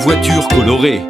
voitures colorées.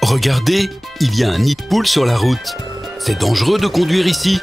Regardez, il y a un nid de sur la route. C'est dangereux de conduire ici.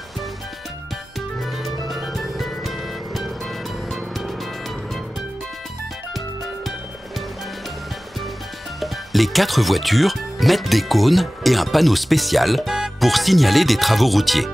Les quatre voitures mettent des cônes et un panneau spécial pour signaler des travaux routiers.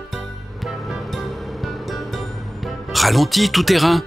Ralentis tout terrain.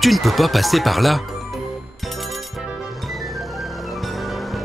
Tu ne peux pas passer par là.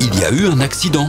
Il y a eu un accident.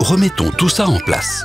Remettons tout ça en place.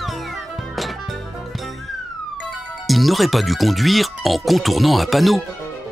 Il n'aurait pas dû conduire en contournant un panneau.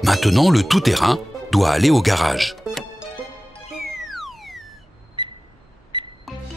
Maintenant, le tout-terrain doit aller au garage.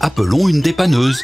Appelons une dépanneuse.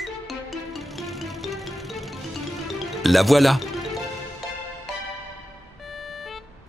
La voilà.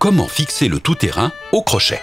Comment fixer le tout-terrain au crochet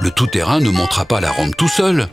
Le tout-terrain ne montera pas la rampe tout seul.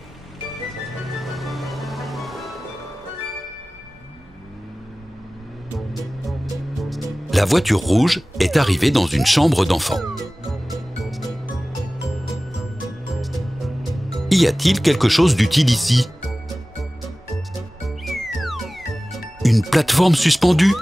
La voiture rouge est arrivée dans une chambre d'enfant. Y a-t-il quelque chose d'utile ici? Une plateforme suspendue?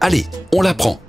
Allez, on la prend.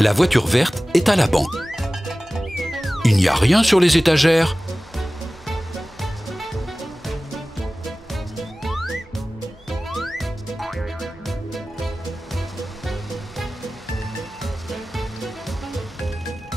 La voiture verte est à la banque. Il n'y a rien sur les étagères.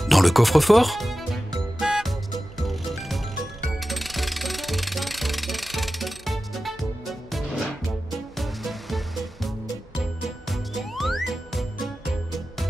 Dans le coffre-fort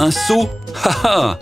Un seau Haha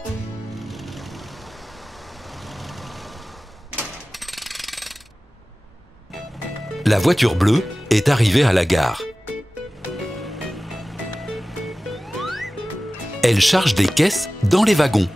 La voiture bleue est arrivée à la gare. Elle charge des caisses dans les wagons.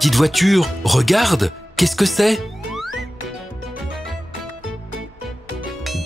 Petite voiture, regarde, qu'est-ce que c'est?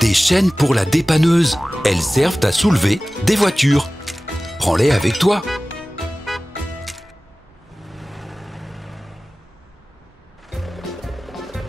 Des chaînes pour la dépanneuse. Elles servent à soulever des voitures. Prends-les avec toi.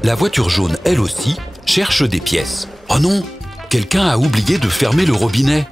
La voiture jaune, elle aussi, cherche des pièces. Oh non, quelqu'un a oublié de fermer le robinet.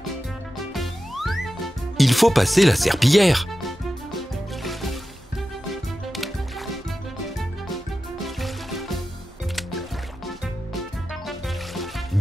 Il faut passer la serpillière.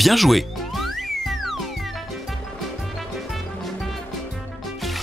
Bien joué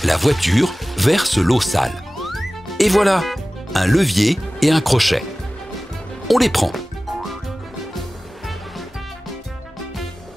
La voiture verse l'eau sale. Et voilà, un levier et un crochet. On les prend.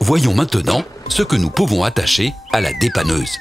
Voyons maintenant ce que nous pouvons attacher à la dépanneuse.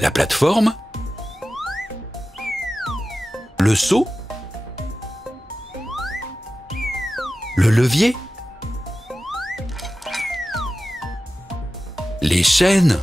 La plateforme, le seau, le levier, les chaînes.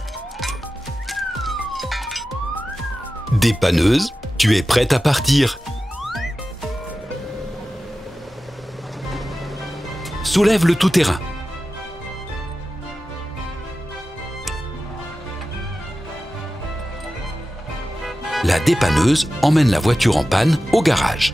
Dépanneuse, tu es prête à partir. Soulève le tout-terrain. La dépanneuse emmène la voiture en panne au garage.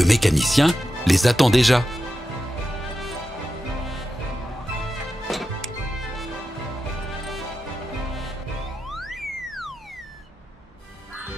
Le mécanicien les attend déjà.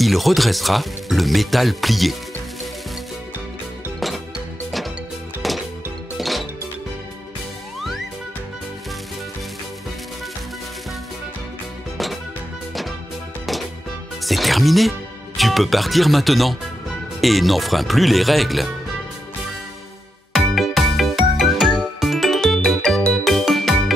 Il redressera le métal plié. C'est terminé. Tu peux partir maintenant. Et n'enfreins plus les règles.